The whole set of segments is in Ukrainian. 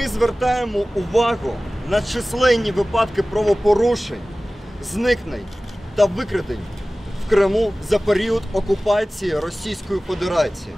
звертаємо увагу на численні випадки правопорушень, зникнень та викрадень в Криму за період окупації Російської Федерації.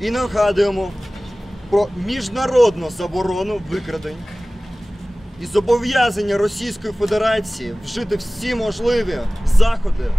І нагадуємо про міжнародну заборону викрадень і зобов'язання Російської Федерації вжити всі можливі заходи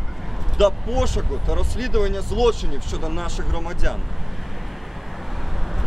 до пошуку та розслідування злочинів щодо наших громадян.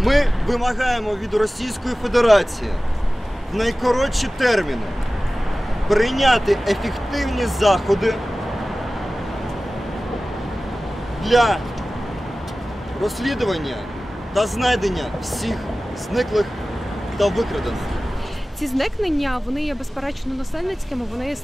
Ми вимагаємо від Російської Федерації в найкоротші терміни прийняти ефективні заходи для розслідування та знайдення всіх зниклих та викрадених. Ці зникнення вони є безперечно насильницькими. Вони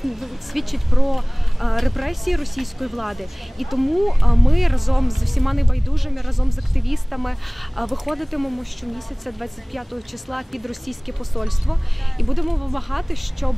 свідчать про е, репресії російської влади. І тому е, ми разом з всіма небайдужими, разом з активістами е, виходитимемо щомісяця, 25 числа, під російське посольство, і будемо вимагати, щоб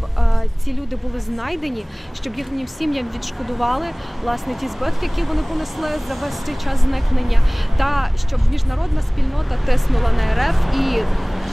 ці люди були знайдені, щоб їхнім сім'ям відшкодували власне ті збитки, які вони понесли за весь цей час зникнення, та щоб міжнародна спільнота тиснула на РФ і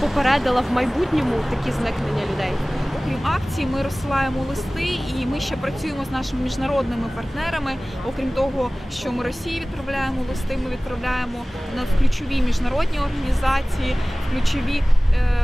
попередила в майбутньому такі зникнення людей. Окрім акцій, ми розсилаємо листи і ми ще працюємо з нашими міжнародними партнерами. Окрім того, що ми Росії відправляємо листи, ми відправляємо на ключові міжнародні організації, ключові е,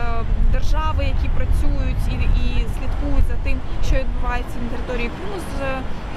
держави, які працюють і, і слідкують за тим, що відбувається на території Криму з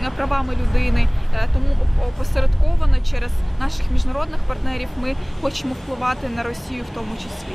е, правами людини. Е, тому опосередковано через наших міжнародних партнерів ми хочемо впливати на Росію в тому числі.